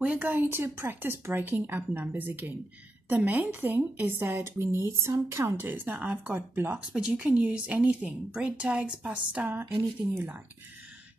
we're going to practice breaking up numbers again. The main thing is that we need some counters. Now I've got blocks, but you can use anything, bread tags, pasta, anything you like.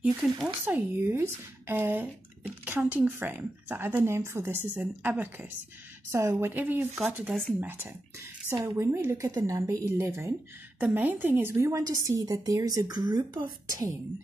You can also use a counting frame. The other name for this is an abacus. So whatever you've got, it doesn't matter. So when we look at the number 11, the main thing is we want to see that there is a group of 10.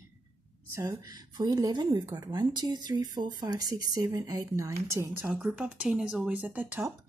So for 11, we've got 1, 2, 3, 4, 5, 6, 7, 8, 9, 10. So our group of 10 is always at the top.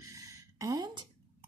And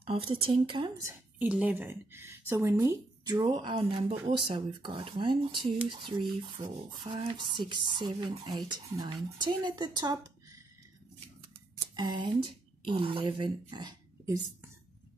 after 10 comes 11. So when we draw our number also, we've got 1, 2, 3, 4, 5, 6, 7, 8, 9, 10 at the top. And 11 uh, is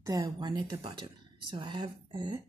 the one at the bottom. So I have a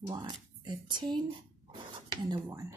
1, a 10, and a 1.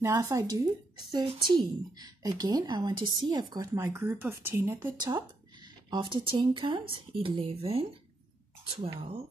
Now if I do 13, again I want to see I've got my group of 10 at the top. After 10 comes 11, 12,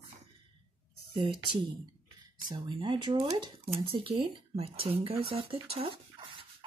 13. So when I draw it, once again, my 10 goes at the top.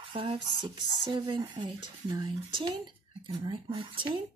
5, 6, 7, 8, 9, 10. I can write my 10.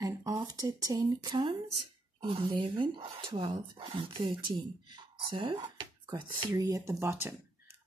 And after 10 comes 11, 12, and 13. So I've got 3 at the bottom.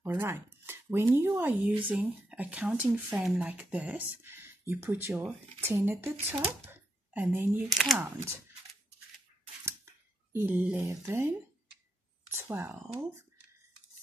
All right. When you are using a counting frame like this, you put your 10 at the top and then you count 11, 12,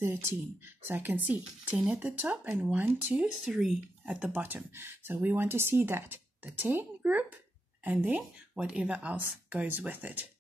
13. So I can see 10 at the top and 1, 2, 3 at the bottom. So we want to see that, the 10 group, and then whatever else goes with it.